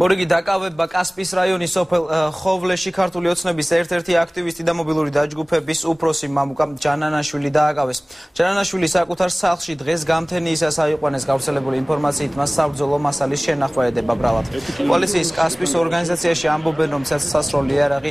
მორიგი დაკავება კასპის რაიონის სოფელ ხოვლეში ქართული ოცნების ერთ-ერთი აქტივისტი და მობილური დაჯგუფების უფროსი მამუკა ჯანანაშვილი დააკავეს. ჯანანაშვილი საკუთარ სახლში დღეს გამთენიისას აიყვანეს გავრცელებული ინფორმაციით მას საბრძოლო მასალის შენახვა ედება ბრალად. პოლიციის კასპის ორგანიზაციაში ამბობენ, რომ სასროლი იარაღი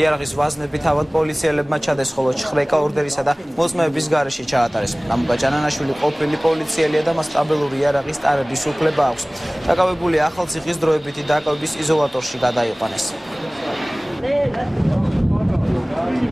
იარაღის ვაზნები თავად პოლიციელებმა ჩადეს, ხოლო ხრეკა ორდერისა და მოწმეების გარეშე ჩაატარეს. მამუკა ჯანანაშვილი ყოფილი პოლიციელია და მას სტაბილური იარაღის ტარების უფლება აქვს. დაკავებული ახალციხის დროებით დადებითი დაკავების იზოლატორში გადაიყვანეს.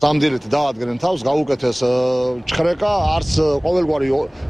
სამდირით დაადგენენ თავს გაუკეთეს ჩხრეკა არც ყოველგვარი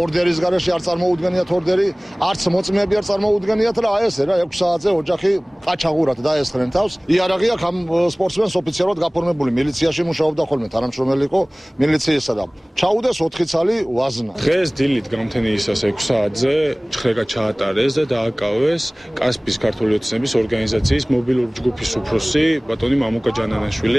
ორდერის garaში არ წარმოუდგენიათ ორდერი არც მოწმეები არ წარმოუდგენიათ რა აი ესე რა 6 საათზე ოჯახი ყაჩაღურად დაესხნენ თავს. იარაღი აქვს ამ სპორტსმენს ოფიციალურად გაფორმებული მილიციაში მუშაობდა ხოლმე. თანამშრომელი იყო მილიციისა და ჩაუდეს 4 ცალი ვაზნა. დღეს დილით გამთენიისას 6 საათზე ჩხრეკა ჩაატარეს და დააკავეს კასპის ქართული ოცნების ორგანიზაციის მობილური ჯგუფის უფროსი ბატონი მამუკა ჯანანაშვილი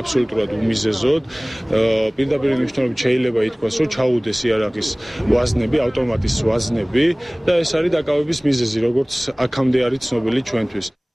აბსოლუტურად უმიზეზოდ. პირდაპირ მნიშვნელობით შეიძლება ითქვას, რომ ჩაუდეს იარაღის ვაზნები, ავტომატის ვაზნები და ეს არის დაკავების მიზეზი, როგორც აქამდე არის ცნობილი ჩვენთვის.